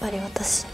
ぱり私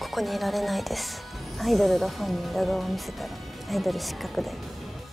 ここにいられないです。アイドルがファンに裏側を見せたらアイドル失格だよ。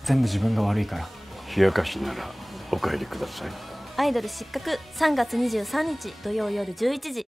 全部自分が悪いから。冷やかしならお帰りください。アイドル失格3月23日土曜夜11時。